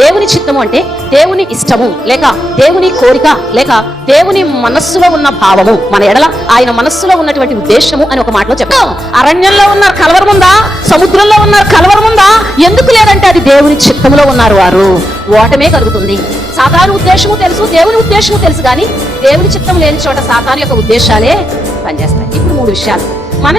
దేవుని చిత్తము అంటే దేవుని ఇష్టము లేక దేవుని కోరిక లేక దేవుని మనస్సులో ఉన్న భావము. మన ఎడల ఆయన మనస్సులో ఉన్నటువంటి ఉద్దేశము అని ఒక మాటలో చెప్తాం. అరణ్యంలో ఉన్నారు కలవరం ఉందా? సముద్రంలో ఉన్నారు కలవరం ఉందా? ఎందుకు లేదంటే అది దేవుని చిత్తములో ఉన్నారు వారు. ఓటమే కలుగుతుంది. సాధారణ ఉద్దేశము తెలుసు దేవుని ఉద్దేశము తెలుసు కానీ దేవుని చిత్తం లేని చోట సాధారణ యొక్క ఉద్దేశాలే పనిచేస్తాయి. ఇప్పుడు మూడు విషయాలు. మన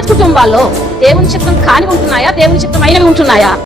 కుటుంబాల్లో దేవుని చిత్తం కాని ఉంటున్నాయా? దేవుని చిత్తం అయినవి ఉంటున్నాయా?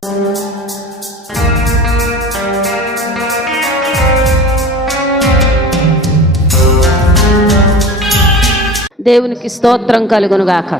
దేవునికి స్తోత్రం కలుగునుగాక.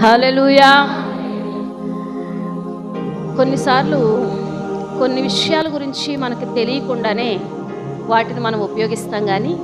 హలలుయా కొన్నిసార్లు కొన్ని విషయాల గురించి మనకు తెలియకుండానే వాటిని మనం ఉపయోగిస్తాం కానీ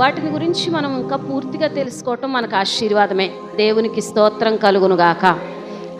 వాటిని గురించి మనం ఇంకా పూర్తిగా తెలుసుకోవటం మనకు ఆశీర్వాదమే. దేవునికి స్తోత్రం కలుగునుగాక.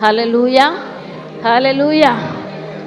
హలలుయా హలలుయా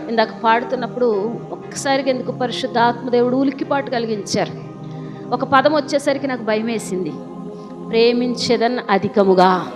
ఇందాక పాడుతున్నప్పుడు ఒక్కసారికి ఎందుకు పరిశుద్ధ ఆత్మదేవుడు ఉలిక్కిపాటు కలిగించారు. ఒక పదం వచ్చేసరికి నాకు భయం వేసింది ప్రేమించేదన్ అధికముగా.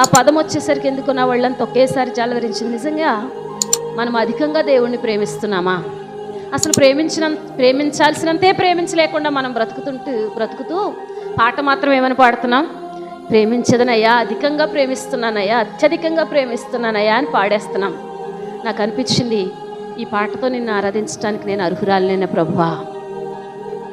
ఆ పదం వచ్చేసరికి ఎందుకు నా వాళ్ళంతా ఒకేసారి జలధరించింది నిజంగా మనం అధికంగా దేవుణ్ణి ప్రేమిస్తున్నామా? అసలు ప్రేమించిన ప్రేమించాల్సినంతే ప్రేమించలేకుండా మనం బ్రతుకుతుంటూ బ్రతుకుతూ పాట మాత్రం ఏమని పాడుతున్నాం? ప్రేమించదనయ్యా అధికంగా ప్రేమిస్తున్నానయ్యా అత్యధికంగా ప్రేమిస్తున్నానయ్యా అని పాడేస్తున్నాం. నాకు అనిపించింది ఈ పాటతో నిన్ను ఆరాధించడానికి నేను అర్హురాలినేనా ప్రభువా?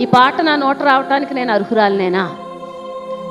ఈ పాట నా నోట రావటానికి నేను అర్హురాలినేనా?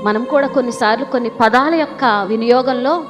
మనం కూడా కొన్నిసార్లు కొన్ని పదాల యొక్క వినియోగంలో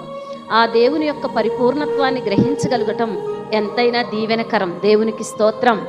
ఆ దేవుని యొక్క పరిపూర్ణత్వాన్ని గ్రహించగలగటం ఎంతైనా దీవెనకరం దేవునికి స్తోత్రం.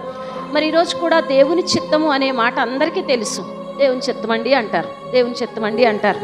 మరి ఈరోజు కూడా దేవుని చిత్తము అనే మాట అందరికీ తెలుసు. దేవుని చిత్తమండి అంటారు దేవుని చిత్తమండి అంటారు.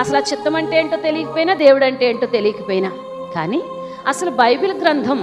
అసలు ఆ చిత్తం అంటే ఏంటో తెలియకపోయినా దేవుడు అంటే ఏంటో తెలియకపోయినా. కానీ అసలు బైబిల్ గ్రంథం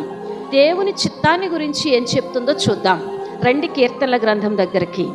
దేవుని చిత్తాన్ని గురించి ఏం చెప్తుందో చూద్దాం. రండి కీర్తనల గ్రంథం దగ్గరికి.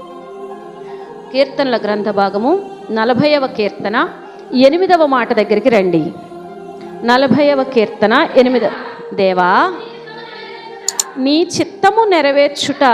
కీర్తనల గ్రంథ భాగము నలభైవ కీర్తన ఎనిమిదవ మాట దగ్గరికి రండి. నలభైవ కీర్తన ఎనిమిద దేవా నీ చిత్తము నెరవేర్చుట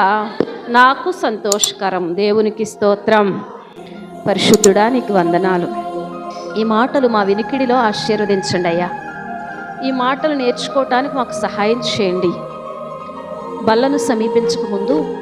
నాకు సంతోషకరం. దేవునికి స్తోత్రం. పరిశుద్ధుడా నీకు వందనాలు. ఈ మాటలు మా వినికిడిలో ఆశీర్వదించండి అయ్యా. ఈ మాటలు నేర్చుకోవటానికి మాకు సహాయం చేయండి. బల్లను సమీపించక ముందు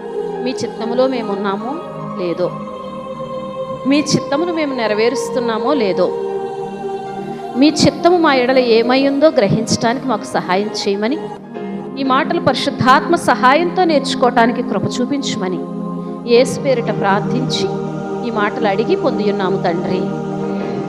మీ చిత్తములో మేమున్నామో లేదో మీ చిత్తమును మేము నెరవేరుస్తున్నామో లేదో మీ చిత్తము మా ఎడల ఏమయ్యిందో గ్రహించడానికి మాకు సహాయం చేయమని ఈ మాటలు పరిశుద్ధాత్మ సహాయంతో నేర్చుకోవటానికి కృప చూపించమని ఏసు పేరిట ప్రార్థించి ఈ మాటలు అడిగి పొందియున్నాము తండ్రి.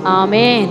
ఆమె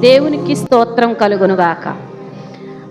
దేవునికి స్తోత్రం కలుగునుగాక.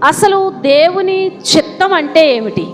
అసలు దేవుని చిత్తం అంటే ఏమిటి?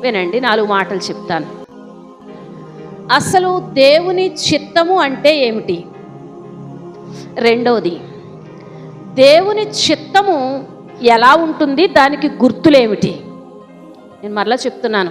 వినండి నాలుగు మాటలు చెప్తాను. అసలు దేవుని చిత్తము అంటే ఏమిటి? రెండవది దేవుని చిత్తము ఎలా ఉంటుంది? దానికి గుర్తులేమిటి? నేను మరలా చెప్తున్నాను.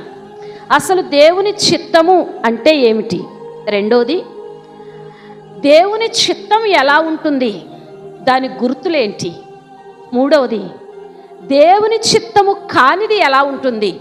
అసలు దేవుని చిత్తము అంటే ఏమిటి? రెండోది దేవుని చిత్తం ఎలా ఉంటుంది? దాని గుర్తులేంటి? మూడవది దేవుని చిత్తము కానిది ఎలా ఉంటుంది?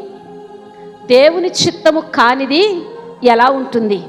దేవుని చిత్తము కానిది ఎలా ఉంటుంది?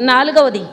నాలుగవది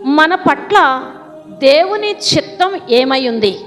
మన పట్ల దేవుని చిత్తం ఏమై ఉంది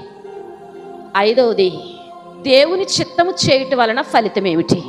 ఐదవది దేవుని చిత్తము చేయటం వలన ఫలితం ఏమిటి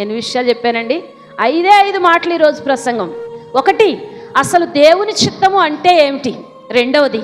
ఎన్ని విషయాలు చెప్పానండి? ఐదే ఐదు మాటలు ఈరోజు ప్రసంగం. ఒకటి అసలు దేవుని చిత్తము అంటే ఏమిటి? రెండవది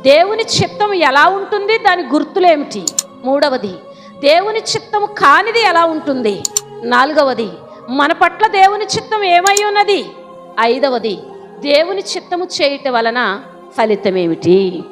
దేవుని చిత్తం ఎలా ఉంటుంది? దాని గుర్తులు ఏమిటి? మూడవది దేవుని చిత్తము కానిది ఎలా ఉంటుంది? నాలుగవది మన పట్ల దేవుని చిత్తం ఏమై ఉన్నది ఐదవది దేవుని చిత్తము చేయటం వలన ఫలితం ఏమిటి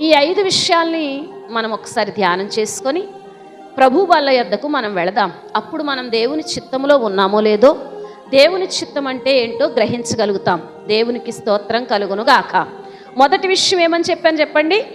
ఈ ఐదు విషయాల్ని మనం ఒకసారి ధ్యానం చేసుకొని ప్రభు వాళ్ళ యొద్దకు మనం వెళదాం. అప్పుడు మనం దేవుని చిత్తములో ఉన్నామో లేదో దేవుని చిత్తం అంటే ఏంటో గ్రహించగలుగుతాం. దేవునికి స్తోత్రం కలుగును గాక మొదటి విషయం ఏమని చెప్పాను చెప్పండి?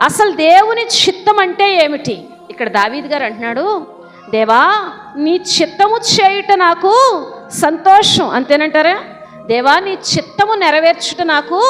అసలు దేవుని చిత్తం అంటే ఏమిటి? ఇక్కడ దావీద్ గారు అంటున్నాడు దేవా నీ చిత్తము చేయుట నాకు సంతోషం అంతేనంటారా? దేవా నీ చిత్తము నెరవేర్చుట నాకు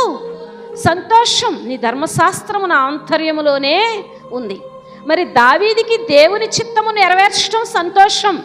సంతోషం. నీ ధర్మశాస్త్రము నా ఆంతర్యములోనే ఉంది. మరి దావీదికి దేవుని చిత్తము నెరవేర్చడం సంతోషం.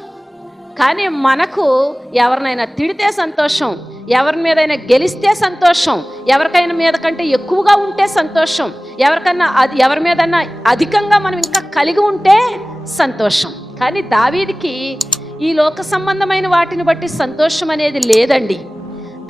కానీ మనకు ఎవరినైనా తిడితే సంతోషం ఎవరి మీదైనా గెలిస్తే సంతోషం ఎవరికైనా మీద కంటే ఎక్కువగా ఉంటే సంతోషం ఎవరికన్నా అది ఎవరి మీదన్నా అధికంగా మనం ఇంకా కలిగి ఉంటే సంతోషం. కానీ దావీదికి ఈ లోక సంబంధమైన వాటిని బట్టి సంతోషం అనేది లేదండి.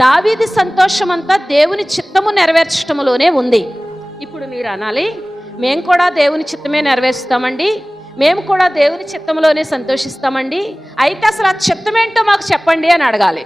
దావీది సంతోషం అంతా దేవుని చిత్తము నెరవేర్చడంలోనే ఉంది. ఇప్పుడు మీరు అనాలి మేము కూడా దేవుని చిత్తమే నెరవేరుస్తామండి మేము కూడా దేవుని చిత్తంలోనే సంతోషిస్తామండి. అయితే అసలు ఆ చిత్తమేంటో మాకు చెప్పండి అని అడగాలి.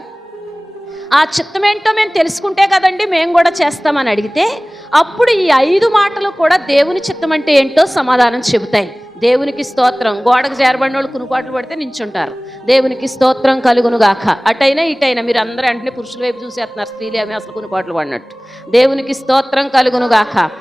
ఆ చిత్తమేంటో మేము తెలుసుకుంటే కదండి మేము కూడా చేస్తామని అడిగితే అప్పుడు ఈ ఐదు మాటలు కూడా దేవుని చిత్తం అంటే ఏంటో సమాధానం చెబుతాయి. దేవునికి స్తోత్రం. గోడకు చేరబడిన వాళ్ళు కునుపాట్లు పడితే నించుంటారు. దేవునికి స్తోత్రం కలుగును గాక. అటైనా ఇటైనా మీరు అందరూ వెంటనే పురుషుల వైపు చూసేస్తున్నారు. స్త్రీలు ఏమి అసలు కునుపాట్లు పడినట్టు. దేవునికి స్తోత్రం కలుగును గాక.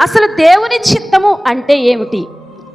అసలు దేవుని చిత్తము అంటే ఏమిటి?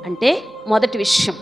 అంటే మొదటి విషయం.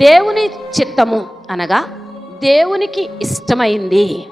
దేవుని చిత్తము అనగా దేవునికి ఇష్టమైంది.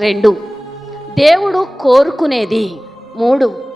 రెండు. దేవుడు కోరుకునేది. మూడు.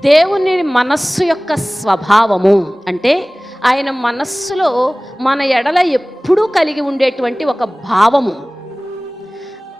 దేవుని మనస్సు యొక్క స్వభావము అంటే ఆయన మనస్సులో మన ఎడల ఎప్పుడూ కలిగి ఉండేటువంటి ఒక భావము.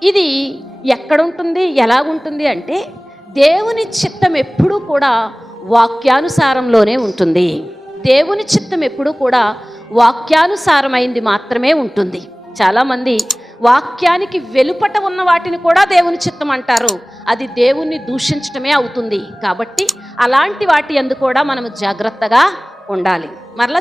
ఇది ఎక్కడుంటుంది? ఎలాగుంటుంది అంటే దేవుని చిత్తం ఎప్పుడూ కూడా వాక్యానుసారంలోనే ఉంటుంది. దేవుని చిత్తం ఎప్పుడూ కూడా వాక్యానుసారమైంది మాత్రమే ఉంటుంది. చాలామంది వాక్యానికి వెలుపట ఉన్న వాటిని కూడా దేవుని చిత్తం అంటారు. అది దేవుణ్ణి దూషించటమే అవుతుంది. కాబట్టి అలాంటి వాటి అందు కూడా మనం జాగ్రత్తగా ఉండాలి. మరలా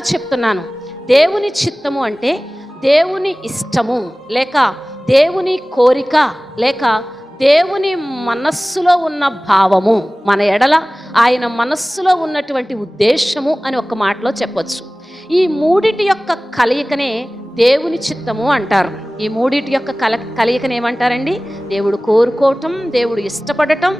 చెప్తున్నాను. దేవుని చిత్తము అంటే దేవుని ఇష్టము లేక దేవుని కోరిక లేక దేవుని మనస్సులో ఉన్న భావము మన ఎడల ఆయన మనస్సులో ఉన్నటువంటి ఉద్దేశము అని ఒక మాటలో చెప్పొచ్చు. ఈ మూడిటి యొక్క కలయికనే దేవుని చిత్తము అంటారు. ఈ మూడిటి యొక్క కల కలయికను ఏమంటారండి దేవుడు కోరుకోవటం దేవుడు ఇష్టపడటం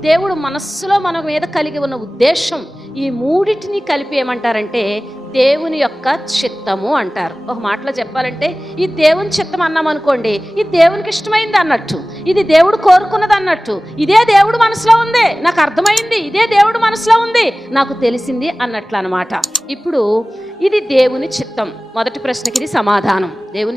దేవుడు మనస్సులో మన మీద కలిగి ఉన్న ఉద్దేశం ఈ మూడిటిని కలిపి ఏమంటారంటే దేవుని యొక్క చిత్తము అంటారు. ఒక మాటలో చెప్పాలంటే ఈ దేవుని చిత్తం అన్నాం అనుకోండి ఇది దేవునికి ఇష్టమైంది అన్నట్టు ఇది దేవుడు కోరుకున్నది అన్నట్టు ఇదే దేవుడు మనసులో ఉంది నాకు అర్థమైంది ఇదే దేవుడు మనసులో ఉంది నాకు తెలిసింది అన్నట్లు అనమాట ఇప్పుడు ఇది దేవుని చిత్తం. మొదటి ప్రశ్నకి ఇది సమాధానం. దేవుని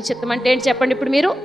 చిత్తం అంటే ఏంటి చెప్పండి ఇప్పుడు మీరు?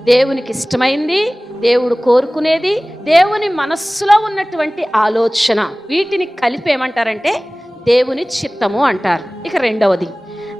దేవునికి ఇష్టమైంది దేవుడు కోరుకునేది దేవుని మనస్సులో ఉన్నటువంటి ఆలోచన. వీటిని కలిపి ఏమంటారంటే దేవుని చిత్తము అంటారు. ఇక రెండవది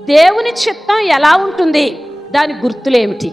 దేవుని చిత్తం ఎలా ఉంటుంది? దాని గుర్తులేమిటి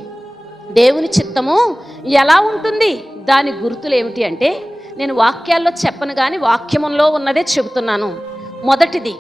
దేవుని చిత్తము ఎలా ఉంటుంది? దాని గుర్తులు ఏమిటి అంటే నేను వాక్యాల్లో చెప్పను కానీ వాక్యములో ఉన్నదే చెబుతున్నాను. మొదటిది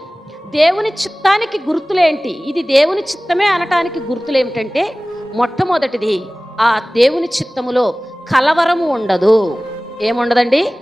దేవుని చిత్తానికి గుర్తులేంటి? ఇది దేవుని చిత్తమే అనటానికి గుర్తులు ఏమిటంటే మొట్టమొదటిది ఆ దేవుని చిత్తములో కలవరము ఉండదు. ఏముండదండి?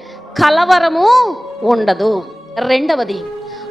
కలవరము ఉండదు. రెండవది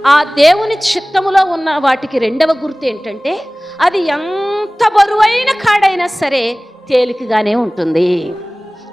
ఆ దేవుని చిత్తములో ఉన్న వాటికి రెండవ గుర్తు ఏంటంటే అది ఎంత బరువైన కాడైనా సరే తేలికగానే ఉంటుంది.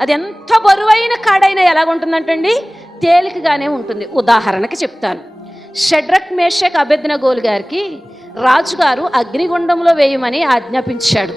అది ఎంత బరువైన కాడైనా ఎలాగుంటుందంటండి? తేలికగానే ఉంటుంది. ఉదాహరణకి చెప్తాను. షడ్రక్ మేషక్ అభెజ్ఞగోలు గారికి రాజుగారు అగ్నిగుండంలో వేయమని ఆజ్ఞాపించాడు.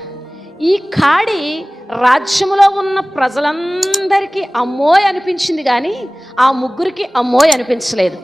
ఈ కాడి రాజ్యంలో ఉన్న ప్రజలందరికీ అమ్మోయ్ అనిపించింది కానీ ఆ ముగ్గురికి అమ్మోయ్ అనిపించలేదు.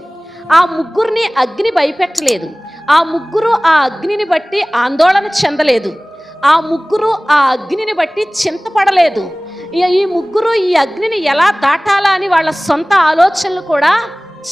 ఆ ముగ్గురిని అగ్ని భయపెట్టలేదు. ఆ ముగ్గురు ఆ అగ్నిని బట్టి ఆందోళన చెందలేదు. ఆ ముగ్గురు ఆ అగ్నిని బట్టి చింతపడలేదు. ఈ- ఈ ముగ్గురు ఈ అగ్నిని ఎలా దాటాలా అని వాళ్ళ సొంత ఆలోచనలు కూడా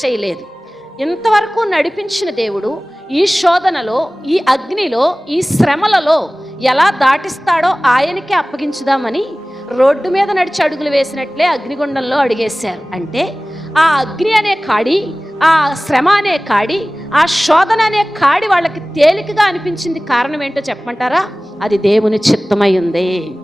చేయలేదు. ఇంతవరకు నడిపించిన దేవుడు ఈ శోధనలో ఈ అగ్నిలో ఈ శ్రమలలో ఎలా దాటిస్తాడో ఆయనకే అప్పగించుదామని రోడ్డు మీద నడిచి అడుగులు వేసినట్లే అగ్నిగుండంలో అడిగేశారు. అంటే ఆ అగ్ని అనే కాడి ఆ శ్రమ అనే కాడి ఆ శోధన అనే కాడి వాళ్ళకి తేలికగా అనిపించింది కారణం ఏంటో చెప్పమంటారా? అది దేవుని చిత్తమై ఉంది.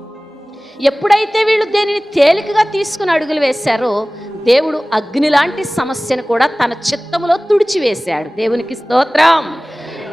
ఎప్పుడైతే వీళ్ళు దేనిని తేలికగా తీసుకుని అడుగులు వేశారో దేవుడు అగ్ని లాంటి సమస్యను కూడా తన చిత్తములో తుడిచివేశాడు. దేవునికి స్తోత్రం.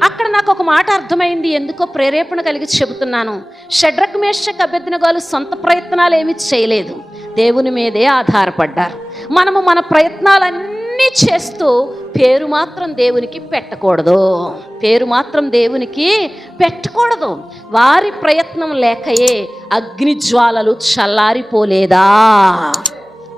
అక్కడ నాకు ఒక మాట అర్థమైంది. ఎందుకో ప్రేరేపణ కలిగి చెబుతున్నాను. షడ్రక్ మేషక్ అభ్యర్థనగాలు సొంత ప్రయత్నాలు ఏమీ చేయలేదు. దేవుని మీదే ఆధారపడ్డారు. మనము మన ప్రయత్నాలన్నీ చేస్తూ పేరు మాత్రం దేవునికి పెట్టకూడదు. పేరు మాత్రం దేవునికి పెట్టకూడదు. వారి ప్రయత్నం లేకయే అగ్ని జ్వాలలు చల్లారిపోలేదా?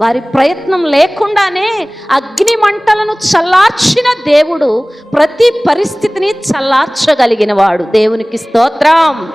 వారి ప్రయత్నం లేకుండానే అగ్ని మంటలను చల్లార్చిన దేవుడు ప్రతి పరిస్థితిని చల్లార్చగలిగిన వాడు దేవునికి స్తోత్రం.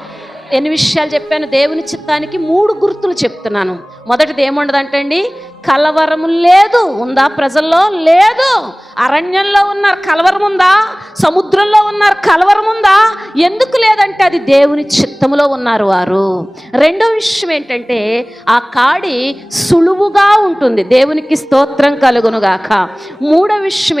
ఎన్ని విషయాలు చెప్పాను? దేవుని చిత్తానికి మూడు గుర్తులు చెప్తున్నాను. మొదటిది ఏముండదంటండి? కలవరము లేదు. ఉందా? ప్రజల్లో లేదు. అరణ్యంలో ఉన్నారు. కలవరం ఉందా? సముద్రంలో ఉన్నారు. కలవరం ఉందా? ఎందుకు లేదంటే అది దేవుని చిత్తములో ఉన్నారు వారు. రెండో విషయం ఏంటంటే ఆ కాడి సులువుగా ఉంటుంది. దేవునికి స్తోత్రం కలుగునుగాక. మూడో విషయం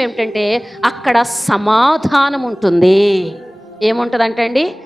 ఏమిటంటే అక్కడ సమాధానం ఉంటుంది. ఏముంటుందంటే అండి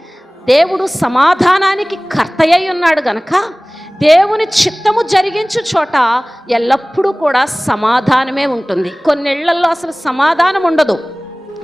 దేవుడు సమాధానానికి కర్తయ్య ఉన్నాడు గనక దేవుని చిత్తము జరిగించు చోట ఎల్లప్పుడూ కూడా సమాధానమే ఉంటుంది. కొన్నిళ్ళలో అసలు సమాధానం ఉండదు.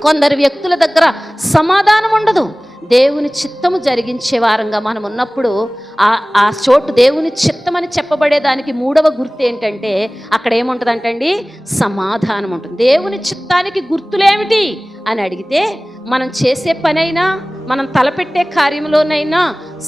కొందరు వ్యక్తుల దగ్గర సమాధానం ఉండదు. దేవుని చిత్తము జరిగించే వారంగా మనం ఉన్నప్పుడు ఆ ఆ చోటు దేవుని చిత్తం అని చెప్పబడేదానికి మూడవ గుర్తు ఏంటంటే అక్కడ ఏముంటుందంటండి? సమాధానం ఉంటుంది. దేవుని చిత్తానికి గుర్తులేమిటి అని అడిగితే మనం చేసే పనైనా మనం తలపెట్టే కార్యంలోనైనా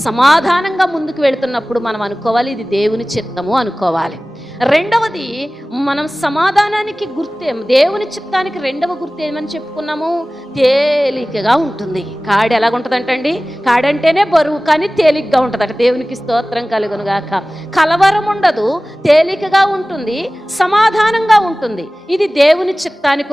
సమాధానంగా ముందుకు వెళుతున్నప్పుడు మనం అనుకోవాలి ఇది దేవుని చిత్తము అనుకోవాలి. రెండవది మనం సమాధానానికి గుర్తే దేవుని చిత్తానికి రెండవ గుర్తు ఏమని చెప్పుకున్నాము? తేలికగా ఉంటుంది. కాడి ఎలాగుంటుందంటండి? కాడంటేనే బరువు కానీ తేలికగా ఉంటుందట. దేవునికి స్తోత్రం కలుగునుగాక. కలవరం ఉండదు తేలికగా ఉంటుంది సమాధానంగా ఉంటుంది. ఇది దేవుని చిత్తానికి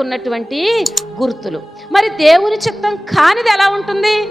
ఉన్నటువంటి గుర్తులు. మరి దేవుని చిత్తం కానిది ఎలా ఉంటుంది?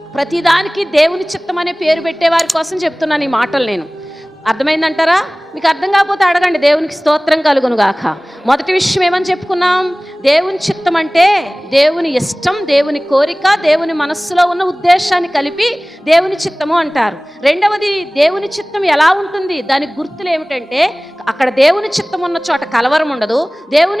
ప్రతిదానికి దేవుని చిత్తం అనే పేరు పెట్టే వారి కోసం చెప్తున్నాను ఈ మాటలు నేను. అర్థమైందంటారా? మీకు అర్థం కాకపోతే అడగండి. దేవునికి స్తోత్రం కలుగునుగాక. మొదటి విషయం ఏమని చెప్పుకున్నాం? దేవుని చిత్తం అంటే దేవుని ఇష్టం దేవుని కోరిక దేవుని మనస్సులో ఉన్న ఉద్దేశాన్ని కలిపి దేవుని చిత్తము అంటారు. రెండవది దేవుని చిత్తం ఎలా ఉంటుంది? దాని గుర్తులు ఏమిటంటే అక్కడ దేవుని చిత్తం ఉన్న చోట కలవరం ఉండదు. దేవుని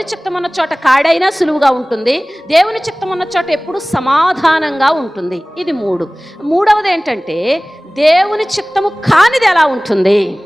చిత్తం ఉన్న చోట కాడైనా సులువుగా ఉంటుంది. దేవుని చిత్తం ఉన్న చోట ఎప్పుడు సమాధానంగా ఉంటుంది. ఇది మూడు. మూడవది ఏంటంటే దేవుని చిత్తము కానిది ఎలా ఉంటుంది?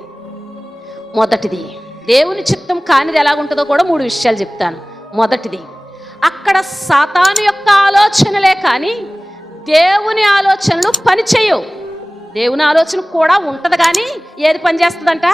మొదటిది. దేవుని చిత్తం కానిది ఎలా ఉంటుందో కూడా మూడు విషయాలు చెప్తాను. మొదటిది. అక్కడ సాతాను యొక్క ఆలోచనలే కానీ దేవుని ఆలోచనలు పనిచేయవు దేవుని ఆలోచన కూడా ఉంటుంది కానీ ఏది పనిచేస్తుందంట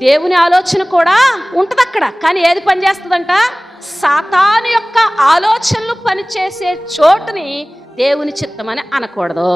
దేవుని ఆలోచన కూడా ఉంటుంది అక్కడ కానీ ఏది పనిచేస్తుందంట సాతాను యొక్క ఆలోచనలు పనిచేసే చోటుని దేవుని చిత్తం అని అనకూడదు.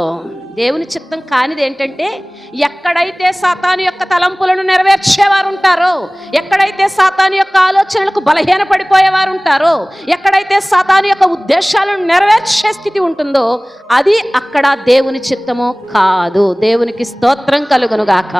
దేవుని చిత్తం కానిది ఏంటంటే ఎక్కడైతే సాతాను యొక్క తలంపులను నెరవేర్చేవారు ఉంటారో ఎక్కడైతే సాతాను యొక్క ఆలోచనలకు బలహీన పడిపోయేవారు ఉంటారో ఎక్కడైతే సాతాను యొక్క ఉద్దేశాలను నెరవేర్చే స్థితి ఉంటుందో అది అక్కడ దేవుని చిత్తము కాదు. దేవునికి స్తోత్రం కలుగునుగాక.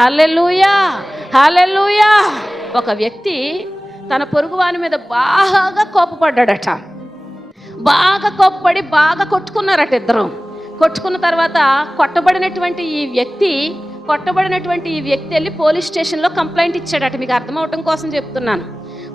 హల్లెలూయా! హల్లెలూయా! ఒక వ్యక్తి తన పొరుగువాని మీద బాగా కోపపడ్డాడట. బాగా కోప్పడి బాగా కొట్టుకున్నారట ఇద్దరు. కొట్టుకున్న తర్వాత కొట్టబడినటువంటి ఈ వ్యక్తి కొట్టబడినటువంటి ఈ వ్యక్తి వెళ్ళి పోలీస్ స్టేషన్లో కంప్లైంట్ ఇచ్చాడట. మీకు అర్థమవటం కోసం చెప్తున్నాను.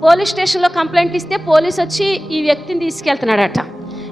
పోలీస్ స్టేషన్లో కంప్లైంట్ ఇస్తే పోలీస్ వచ్చి ఈ వ్యక్తిని తీసుకెళ్తున్నాడట.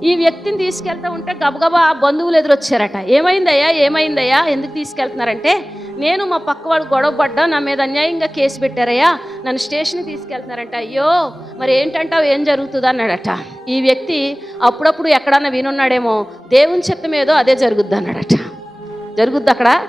ఈ వ్యక్తిని తీసుకెళ్తా ఉంటే గబగబా బంధువులు ఎదురొచ్చారట. ఏమైందయ్యా? ఏమైందయ్యా? ఎందుకు తీసుకెళ్తున్నారంటే నేను మా పక్కవాడు గొడవ పడ్డా నా మీద అన్యాయంగా కేసు పెట్టారయ్యా నన్ను స్టేషన్కి తీసుకెళ్తున్నారంట. అయ్యో మరి ఏంటంటావు ఏం జరుగుతుంది అన్నాడట. ఈ వ్యక్తి అప్పుడప్పుడు ఎక్కడన్నా వినున్నాడేమో దేవుని చిత్తం ఏదో అదే జరుగుద్ది అన్నాడట. జరుగుద్ది అక్కడ?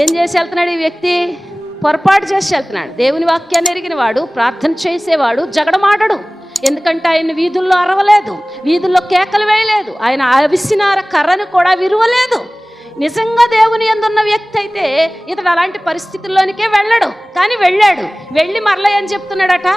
ఏం చేసి వెళ్తున్నాడు ఈ వ్యక్తి? పొరపాటు చేసి వెళ్తున్నాడు. దేవుని వాక్యాన్ని ఎరిగిన వాడు ప్రార్థన చేసేవాడు జగడమాడడు ఎందుకంటే ఆయన వీధుల్లో అరవలేదు వీధుల్లో కేకలు వేయలేదు ఆయన అవిసినార కర్రను కూడా విరువలేదు. నిజంగా దేవుని ఎందున్న వ్యక్తి అయితే ఇతడు అలాంటి పరిస్థితుల్లోనికే వెళ్ళడు. కానీ వెళ్ళాడు. వెళ్ళి మరలా ఏం చెప్తున్నాడట?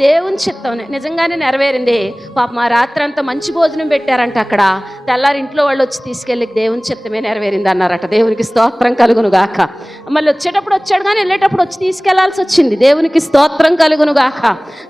దేవుని చిత్తం నిజంగానే నెరవేరింది. పాప మా రాత్రి అంతా మంచి భోజనం పెట్టారంట అక్కడ. తెల్లారి ఇంట్లో వాళ్ళు వచ్చి తీసుకెళ్ళి దేవుని చిత్తమే నెరవేరింది అన్నారట. దేవునికి స్తోత్రం కలుగును గాక మళ్ళీ వచ్చేటప్పుడు వచ్చాడు కానీ వెళ్ళేటప్పుడు వచ్చి తీసుకెళ్ళాల్సి వచ్చింది. దేవునికి స్తోత్రం కలుగును గాక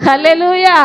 హలెలుయా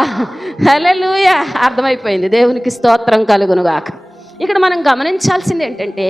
హలెలుయా అర్థమైపోయింది. దేవునికి స్తోత్రం కలుగును గాక ఇక్కడ మనం గమనించాల్సింది ఏంటంటే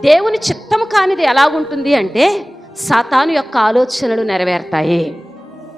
దేవుని చిత్తము కానిది ఎలాగుంటుంది అంటే సాతాను యొక్క ఆలోచనలు నెరవేరుతాయి.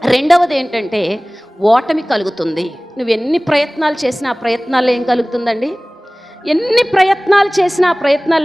రెండవది ఏంటంటే ఓటమి కలుగుతుంది. నువ్వు ఎన్ని ప్రయత్నాలు చేసినా ఆ ఏం కలుగుతుందండి? ఎన్ని ప్రయత్నాలు చేసినా ఆ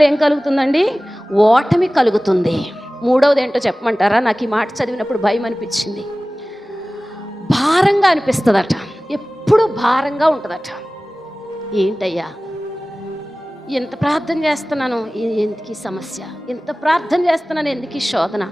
ఏం కలుగుతుందండి? ఓటమి కలుగుతుంది. మూడవది ఏంటో చెప్పమంటారా? నాకు ఈ మాట చదివినప్పుడు భయం అనిపించింది. భారంగా అనిపిస్తుందట. ఎప్పుడు భారంగా ఉంటుందట. ఏంటయ్యా? ఎంత ప్రార్థన చేస్తున్నాను ఎందుకు ఈ సమస్య? ఎంత ప్రార్థన చేస్తున్నాను ఎందుకు ఈ శోధన?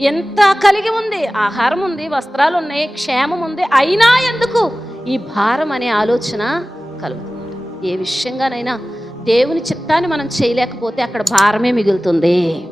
ఎంత కలిగి ఉంది ఆహారం ఉంది వస్త్రాలు ఉన్నాయి క్షేమం ఉంది అయినా ఎందుకు ఈ భారం అనే ఆలోచన కలుగుతుంది. ఏ విషయంగానైనా దేవుని చిత్తాన్ని మనం చేయలేకపోతే అక్కడ భారమే మిగులుతుంది.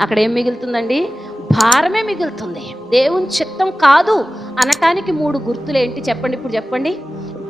అక్కడ ఏం మిగులుతుందండి? భారమే మిగులుతుంది. దేవుని చిత్తం కాదు అనటానికి మూడు గుర్తులు ఏంటి చెప్పండి ఇప్పుడు చెప్పండి?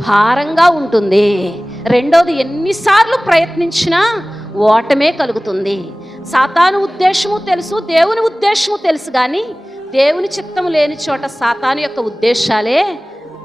భారంగా ఉంటుంది. రెండోది ఎన్నిసార్లు ప్రయత్నించినా ఓటమే కలుగుతుంది. సాతాను ఉద్దేశము తెలుసు దేవుని ఉద్దేశము తెలుసు కానీ దేవుని చిత్తం లేని చోట సాతాను యొక్క ఉద్దేశాలే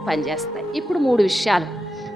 పనిచేస్తాయి. ఇప్పుడు మూడు విషయాలు.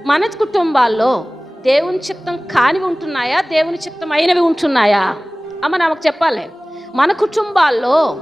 మన కుటుంబాల్లో దేవుని చిత్తం కానివి ఉంటున్నాయా? దేవుని చిత్తం అయినవి ఉంటున్నాయా? అమ్మ నాకు చెప్పాలి. మన కుటుంబాల్లో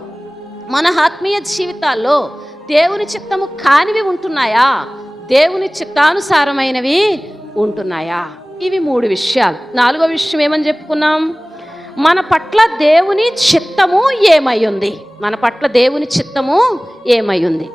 మన ఆత్మీయ జీవితాల్లో దేవుని చిత్తము కానివి ఉంటున్నాయా? దేవుని చిత్తానుసారమైనవి ఉంటున్నాయా? ఇవి మూడు విషయాలు. నాలుగో విషయం ఏమని చెప్పుకున్నాం? మన పట్ల దేవుని చిత్తము ఏమయ్యుంది మన పట్ల దేవుని చిత్తము ఏమయ్యుంది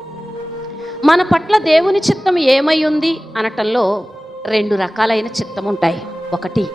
మన పట్ల దేవుని చిత్తం ఏమయ్యుంది అనటంలో రెండు రకాలైన చిత్తం ఉంటాయి ఒకటి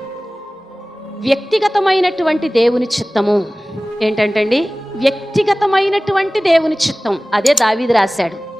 వ్యక్తిగతమైనటువంటి దేవుని చిత్తము. ఏంటంటండి? వ్యక్తిగతమైనటువంటి దేవుని చిత్తం. అదే దావీది రాశాడు.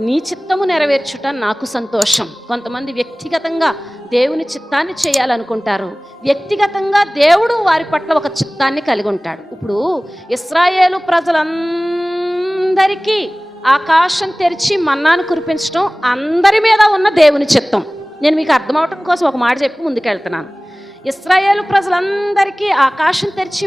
నీ చిత్తము నెరవేర్చుట నాకు సంతోషం. కొంతమంది వ్యక్తిగతంగా దేవుని చిత్తాన్ని చేయాలనుకుంటారు. వ్యక్తిగతంగా దేవుడు వారి పట్ల ఒక చిత్తాన్ని కలిగి ఉంటాడు. ఇప్పుడు ఇస్రాయేలు ప్రజలందరికీ ఆకాశం తెరిచి మన్నాను కురిపించడం అందరి మీద ఉన్న దేవుని చిత్తం. నేను మీకు అర్థమవటం కోసం ఒక మాట చెప్పి ముందుకెళ్తున్నాను. ఇస్రాయేలు ప్రజలందరికీ ఆకాశం తెరిచి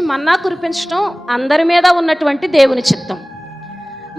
మన్నా కురిపించడం అందరి మీద ఉన్నటువంటి దేవుని చిత్తం.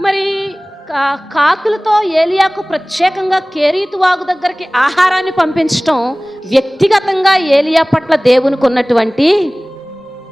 మరి కా- కాకులతో ఏలియాకు ప్రత్యేకంగా కేరీతు వాగు దగ్గరికి ఆహారాన్ని పంపించడం వ్యక్తిగతంగా ఏలియా పట్ల దేవునికి ఉన్నటువంటి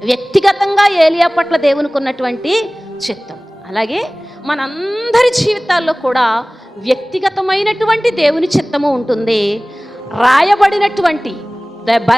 వ్యక్తిగతంగా ఏలియా పట్ల దేవునికి ఉన్నటువంటి చిత్తం. అలాగే మనందరి జీవితాల్లో కూడా వ్యక్తిగతమైనటువంటి దేవుని చిత్తము ఉంటుంది. రాయబడినటువంటి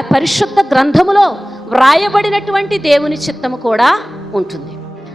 పరిశుద్ధ గ్రంథములో వ్రాయబడినటువంటి దేవుని చిత్తము కూడా ఉంటుంది.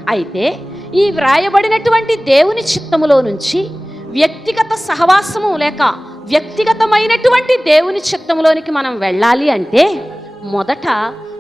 అయితే ఈ వ్రాయబడినటువంటి దేవుని చిత్తములో నుంచి వ్యక్తిగత సహవాసము లేక వ్యక్తిగతమైనటువంటి దేవుని చిత్తములోనికి మనం వెళ్ళాలి అంటే మొదట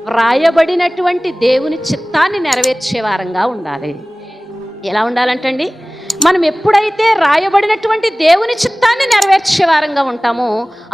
వ్రాయబడినటువంటి దేవుని చిత్తాన్ని నెరవేర్చే వారంగా ఉండాలి. ఎలా ఉండాలంటండి? మనం ఎప్పుడైతే రాయబడినటువంటి దేవుని చిత్తాన్ని నెరవేర్చే వారంగా ఉంటామో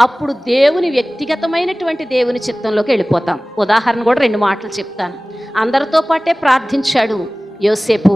అప్పుడు దేవుని వ్యక్తిగతమైనటువంటి దేవుని చిత్తంలోకి వెళ్ళిపోతాం. ఉదాహరణ కూడా రెండు మాటలు చెప్తాను. అందరితో పాటే ప్రార్థించాడు యోసేపు.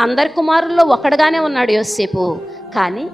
అందరి కుమారుల్లో ఒకడుగానే ఉన్నాడు యోసేపు. కానీ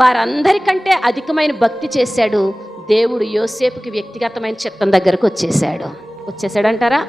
వారందరికంటే అధికమైన భక్తి చేశాడు దేవుడు యోసేపుకి వ్యక్తిగతమైన చిత్తం దగ్గరకు వచ్చేసాడు వచ్చేసాడంటారా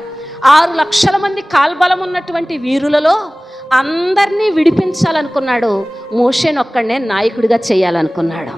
ఆరు లక్షల మంది కాల్బలం ఉన్నటువంటి వీరులలో అందరినీ విడిపించాలనుకున్నాడు. మోషేనొక్కడనే నాయకుడిగా చేయాలనుకున్నాడు.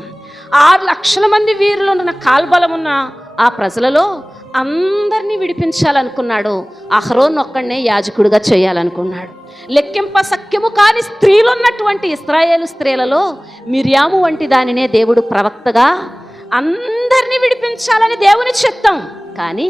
ఆరు లక్షల మంది వీరులు ఉన్న కాల్బలం ఉన్న ఆ ప్రజలలో అందరినీ విడిపించాలనుకున్నాడు. అహరోన్ ఒక్కడనే యాజకుడిగా చేయాలనుకున్నాడు. లెక్కింప సఖ్యము కాని స్త్రీలు ఉన్నటువంటి ఇస్రాయేలు స్త్రీలలో మిర్యాము వంటి దానినే దేవుడు ప్రవక్తగా అందరినీ విడిపించాలని దేవుని చిత్తం. కానీ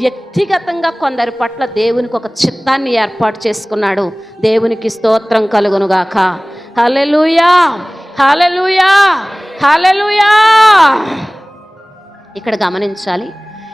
వ్యక్తిగతంగా కొందరి పట్ల దేవునికి ఒక చిత్తాన్ని ఏర్పాటు చేసుకున్నాడు. దేవునికి స్తోత్రం కలుగునుగాక. హలెలుయా హలెలుయా హలెలుయా ఇక్కడ గమనించాలి.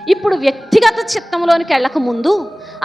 ఇప్పుడు వ్యక్తిగత చిత్తంలోనికి వెళ్ళక ముందు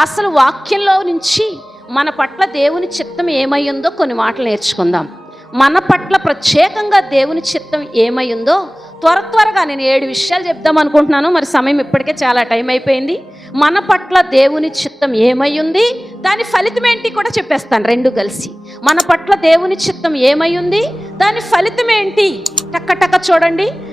అసలు వాక్యంలో నుంచి మన పట్ల దేవుని చిత్తం ఏమయ్యిందో కొన్ని మాటలు నేర్చుకుందాం. మన పట్ల ప్రత్యేకంగా దేవుని చిత్తం ఏమయ్యిందో త్వర త్వరగా నేను ఏడు విషయాలు చెప్దాం అనుకుంటున్నాను. మరి సమయం ఇప్పటికే చాలా టైం అయిపోయింది. మన పట్ల దేవుని చిత్తం ఏమయ్యింది దాని ఫలితం ఏంటి కూడా చెప్పేస్తాను రెండు కలిసి. మన పట్ల దేవుని చిత్తం ఏమయ్యింది దాని ఫలితం ఏంటి? టక్క టక్క చూడండి.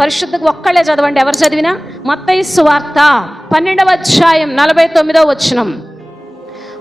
పరిశుద్ధ ఒక్కళ్ళే చదవండి. ఎవరు చదివినా? మత్తయి సువార్త పన్నెండవ అధ్యాయం నలభై తొమ్మిదవ వచనం.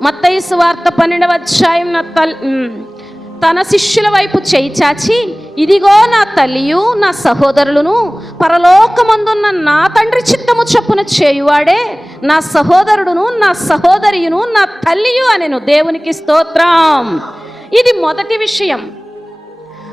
మత్తయి సువార్త పన్నెండవ అధ్యాయం నా తన శిష్యుల వైపు చేయి చాచి ఇదిగో నా తల్లియు నా సహోదరులను పరలోకమందున్న నా తండ్రి చిత్తము చొప్పున చేయువాడే నా సహోదరుడును నా సహోదరియును నా తల్లియు అనెను దేవునికి స్తోత్రం. ఇది మొదటి విషయం.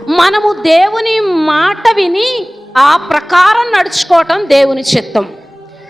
మనము దేవుని మాట విని ఆ ప్రకారం నడుచుకోవటం దేవుని చిత్తం.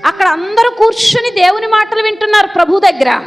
అక్కడ అందరూ కూర్చుని దేవుని మాటలు వింటున్నారు ప్రభు దగ్గర.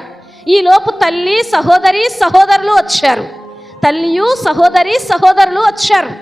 ఈలోపు తల్లి సహోదరి సహోదరులు వచ్చారు. తల్లియు సహోదరి సహోదరులు వచ్చారు.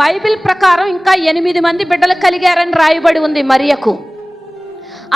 బైబిల్ ప్రకారం ఇంకా ఎనిమిది మంది బిడ్డలు కలిగారని రాయబడి ఉంది మరియకు.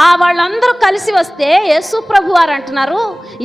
ఆ వాళ్ళందరూ కలిసి వస్తే యేసు ప్రభు వారు అంటున్నారు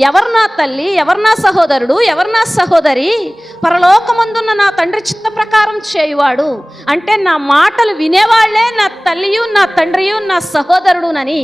ఎవరు నా తల్లి ఎవరు నా సహోదరుడు ఎవరు నా సహోదరి? పరలోకమందున్న నా తండ్రి చిత్త ప్రకారం చేయువాడు. అంటే నా మాటలు వినేవాళ్ళే నా తల్లియు నా తండ్రియు నా సహోదరుడునని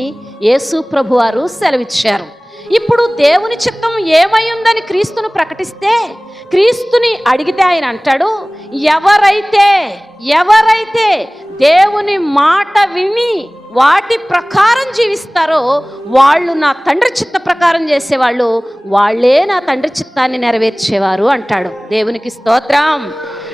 యేసు ప్రభువారు సెలవిచ్చారు. ఇప్పుడు దేవుని చిత్తం ఏమై ఉందని క్రీస్తును ప్రకటిస్తే క్రీస్తుని అడిగితే ఆయన అంటాడు ఎవరైతే ఎవరైతే దేవుని మాట విని వాటి ప్రకారం జీవిస్తారో వాళ్ళు నా తండ్రి చిత్త ప్రకారం చేసేవాళ్ళు వాళ్ళే నా తండ్రి చిత్తాన్ని నెరవేర్చేవారు అంటాడు. దేవునికి స్తోత్రం.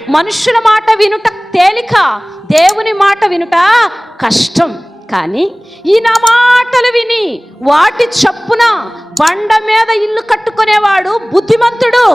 మనుషుల మాట వినుట తేలిక దేవుని మాట వినుట కష్టం. కానీ ఈ నా మాటలు విని వాటి చప్పున బండ మీద ఇల్లు కట్టుకునేవాడు బుద్ధిమంతుడు.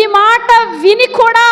ఈ మాట విని కూడా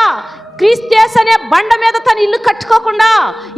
క్రీస్తేస్ అనే బండ మీద తన ఇల్లు కట్టుకోకుండా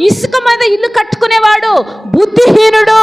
ఇసుక మీద ఇల్లు కట్టుకునేవాడు బుద్ధిహీనుడు.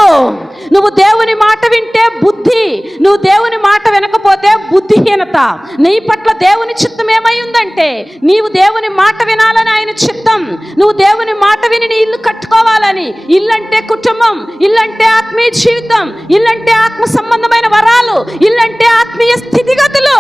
నువ్వు దేవుని మాట వింటే బుద్ధి నువ్వు దేవుని మాట వినకపోతే బుద్ధిహీనత. నీ పట్ల దేవుని చిత్తం ఏమై ఉందంటే నీవు దేవుని మాట వినాలని ఆయన చిత్తం. నువ్వు దేవుని మాట విని నీ ఇల్లు కట్టుకోవాలని. ఇల్లంటే కుటుంబం ఇల్లంటే ఆత్మీయ జీవితం ఇల్లంటే ఆత్మ సంబంధమైన వరాలు ఇల్లంటే ఆత్మీయ స్థితిగతులు.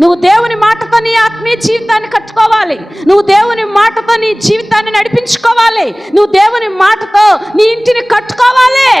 నువ్వు దేవుని మాటతో నీ ఆత్మీయ జీవితాన్ని కట్టుకోవాలి. నువ్వు దేవుని మాటతో నీ జీవితాన్ని నడిపించుకోవాలి. నువ్వు దేవుని మాటతో నీ ఇంటిని కట్టుకోవాలి.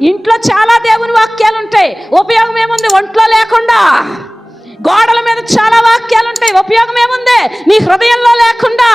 ఇంట్లో చాలా దేవుని వాక్యాలు ఉంటాయి ఉపయోగం ఏముంది? ఒంట్లో లేకుండా. గోడల మీద చాలా వాక్యాలు ఉంటాయి ఉపయోగం ఏముంది? నీ హృదయంలో లేకుండా.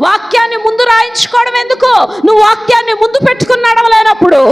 వాక్యాన్ని ముందు రాయించుకోవడం ఎందుకు? నువ్వు వాక్యాన్ని ముందు పెట్టుకుని నడవలేనప్పుడు.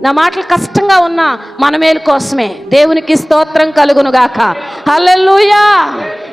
నా మాటలు కష్టంగా ఉన్నా మన మేలు కోసమే. దేవునికి స్తోత్రం కలుగును గాక హల్లెలూయా!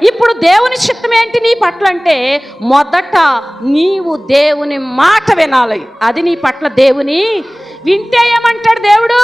ఇప్పుడు దేవుని చిత్తం ఏంటి నీ పట్ల అంటే మొదట నీవు దేవుని మాట వినాలి. అది నీ పట్ల దేవుని వింటే ఏమంటాడు దేవుడు?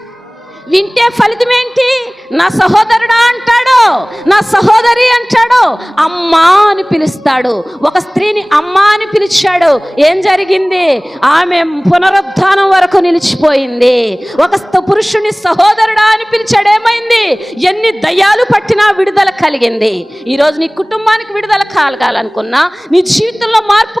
వింటే ఫలితం ఏంటి నా సహోదరుడా అంటాడు? నా సహోదరి అంటాడు? అమ్మా అని పిలుస్తాడు. ఒక స్త్రీని అమ్మా అని పిలిచాడు. ఏం జరిగింది? ఆమె పునరుద్ధానం వరకు నిలిచిపోయింది. ఒక స్త- పురుషుని సహోదరుడా అని పిలిచాడు ఏమైంది ఎన్ని దయ్యాలు పట్టినా విడుదల కలిగింది. ఈరోజు నీ కుటుంబానికి విడుదల కలగాలనుకున్నా నీ జీవితంలో మార్పు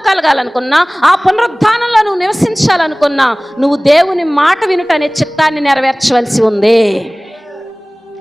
కలగాలనుకున్నా ఆ పునరుద్ధానంలో నువ్వు నివసించాలనుకున్నా నువ్వు దేవుని మాట వినుట అనే చిత్తాన్ని నెరవేర్చవలసి ఉంది.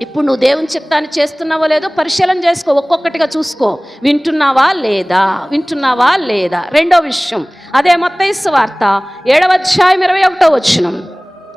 ఇప్పుడు నువ్వు దేవుని చిత్తాన్ని చేస్తున్నావో లేదో పరిశీలన చేసుకో ఒక్కొక్కటిగా చూసుకో. వింటున్నావా లేదా? వింటున్నావా లేదా? రెండో విషయం. అదే మత్తైసు వార్త ఏడవ అధ్యాయం ఇరవై ఒకటో వచనం.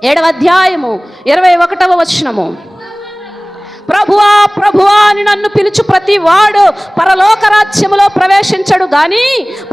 ఏడవ అధ్యాయము ఇరవై ఒకటవ వచనము. ప్రభువా ప్రభువా అని నన్ను పిలుచు ప్రతి వాడు పరలోక రాజ్యములో ప్రవేశించడు గాని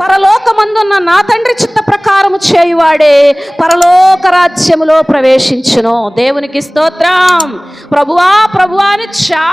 పరలోకమందున్న నా తండ్రి చిత్త ప్రకారము చేయువాడే పరలోక రాజ్యములో ప్రవేశించును. దేవునికి స్తోత్రం. ప్రభువా ప్రభువా అని చా